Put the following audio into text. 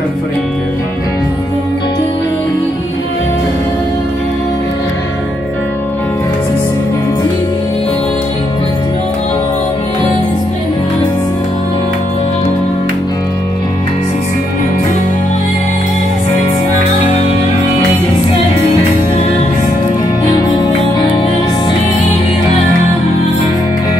referring